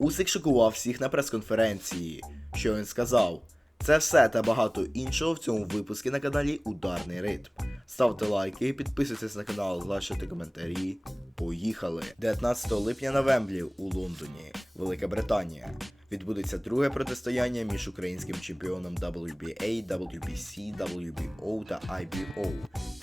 Усик шокував всіх на прес-конференції. Що він сказав? Це все та багато іншого в цьому випуску на каналі Ударний Ритм. Ставте лайки, підписуйтесь на канал, залишайте коментарі. Поїхали! 19 липня на Вемблі у Лондоні, Велика Британія. Відбудеться друге протистояння між українським чемпіоном WBA, WBC, WBO та IBO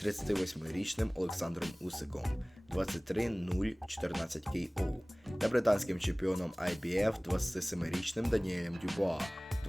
38-річним Олександром Усиком 23-0-14 KO та британським чемпіоном IBF 27-річним Даніелем Дюбуа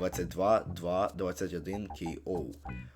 22-2-21 KO.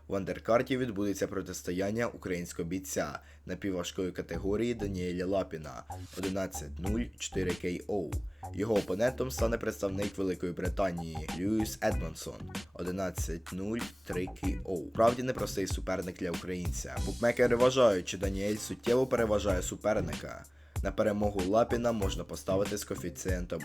В андеркарті відбудеться протистояння українського бійця напівважкої категорії Даніеля Лапіна 11-0-4 KO. Його опонентом стане представник Великої Британії Льюіс Едмонсон 11-0-3 KO. Справді непростий суперник для українця. Букмекери вважають, що Даніель суттєво переважає суперника. На перемогу Лапіна можна поставити з коефіцієнтом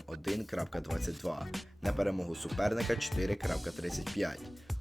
1.22, на перемогу суперника 4.35.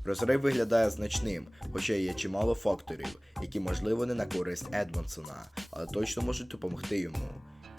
Розрив виглядає значним, хоча є чимало факторів, які можливо не на користь Едмонсона, але точно можуть допомогти йому.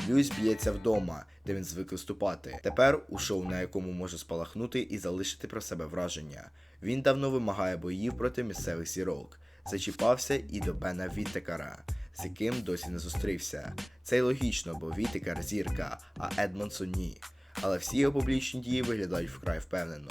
Льюіс б'ється вдома, де він звик виступати. Тепер у шоу, на якому може спалахнути і залишити про себе враження. Він давно вимагає боїв проти місцевих зірок. Зачіпався і до Бена Віттекара, з яким досі не зустрівся. Це й логічно, бо Віттекар зірка, а Едмонсон ні. Але всі його публічні дії виглядають вкрай впевнено.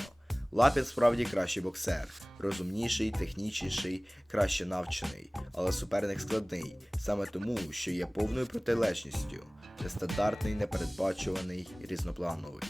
Лапін справді кращий боксер, розумніший, технічніший, краще навчений, але суперник складний, саме тому, що є повною протилежністю, нестандартний, непередбачуваний різноплановий.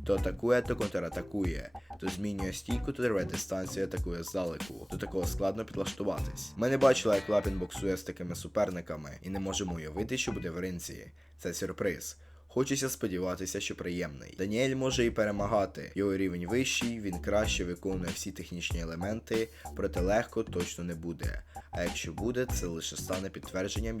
То атакує, то контратакує, то змінює стійку, то рве дистанцію, атакує здалеку. До такого складно підлаштуватись. Ми не бачили, як Лапін боксує з такими суперниками, і не можемо уявити, що буде в ринці. Це сюрприз. Хочеться сподіватися, що приємний. Даніель може і перемагати. Його рівень вищий, він краще виконує всі технічні елементи, проте легко точно не буде. А якщо буде, це лише стане підтвердженням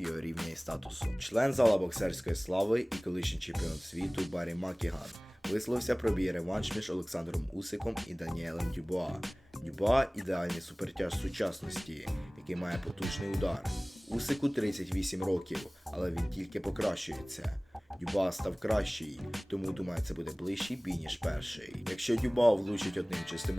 його рівня і статусу. Член зала боксерської слави і колишній чемпіон світу Барі Макіган висловився про бій реванш між Олександром Усиком і Даніелем Дюбуа. Дюбуа ідеальний супертяж сучасності, який має потужний удар. Усику 38 років, але він тільки покращується. Дюба став кращий, тому думаю, це буде ближчий бій, ніж перший. Якщо Дюба влучить одним чистим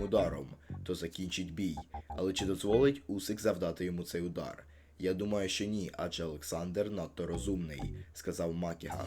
ударом, то закінчить бій. Але чи дозволить Усик завдати йому цей удар? Я думаю, що ні, адже Олександр надто розумний, сказав Макіган.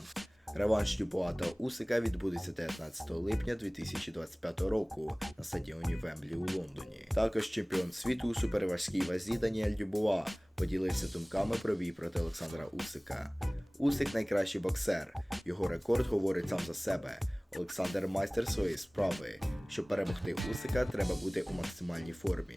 Реванш Дюбуа та Усика відбудеться 19 липня 2025 року на стадіоні Вемблі у Лондоні. Також чемпіон світу у суперважкій вазі Даніель Дюбуа поділився думками про бій проти Олександра Усика. Усик найкращий боксер. Його рекорд говорить сам за себе. Олександр майстер своєї справи. Щоб перемогти Усика, треба бути у максимальній формі.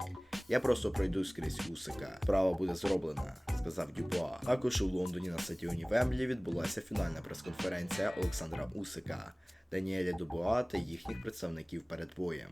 Я просто пройду скрізь Усика. Справа буде зроблена, сказав Дюбуа. Також у Лондоні на стадіоні Вемблі відбулася фінальна прес-конференція Олександра Усика, Даніеля Дюбуа та їхніх представників перед боєм,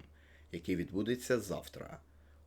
який відбудеться завтра.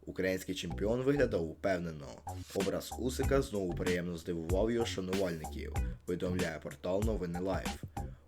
Український чемпіон виглядав упевнено. Образ Усика знову приємно здивував його шанувальників, повідомляє портал Новини Лайф.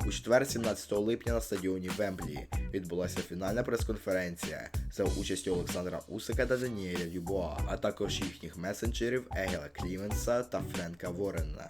У четвер, 17 липня на стадіоні Вемблі відбулася фінальна прес-конференція за участю Олександра Усика та Даніеля Дюбуа, а також їхніх месенджерів Егела Клівенса та Френка Ворена.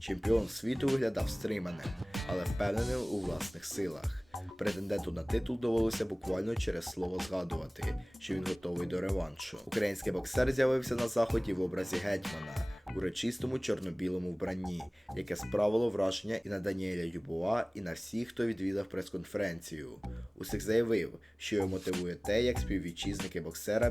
Чемпіон світу виглядав стриманим, але впевненим у власних силах. Претенденту на титул довелося буквально через слово згадувати, що він готовий до реваншу. Український боксер з'явився на заході в образі гетьмана у речистому чорно-білому вбранні, яке справило враження і на Даніеля Дюбуа, і на всіх, хто відвідав прес-конференцію. Усик заявив, що його мотивує те, як співвітчизники боксера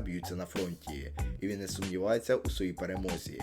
б'ються на фронті, і він не сумнівається у своїй перемозі.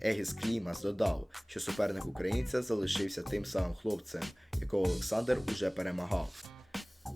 Егіс Клімас додав, що суперник українця залишився тим самим хлопцем, якого Олександр уже перемагав.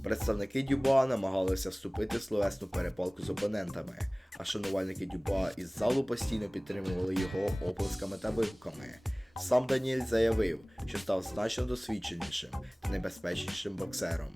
Представники Дюбуа намагалися вступити в словесну перепалку з опонентами, а шанувальники Дюбуа із залу постійно підтримували його оплесками та вигуками. Сам Даніель заявив, що став значно досвідченішим та небезпечнішим боксером.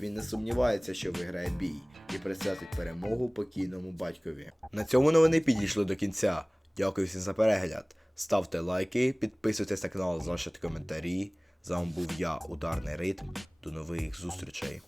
Він не сумнівається, що виграє бій і присвятить перемогу покійному батькові. На цьому новини підійшли до кінця. Дякую всім за перегляд. Ставте лайки, підписуйтесь на канал, залишайте коментарі. З вами був я, Ударний Ритм. До нових зустрічей.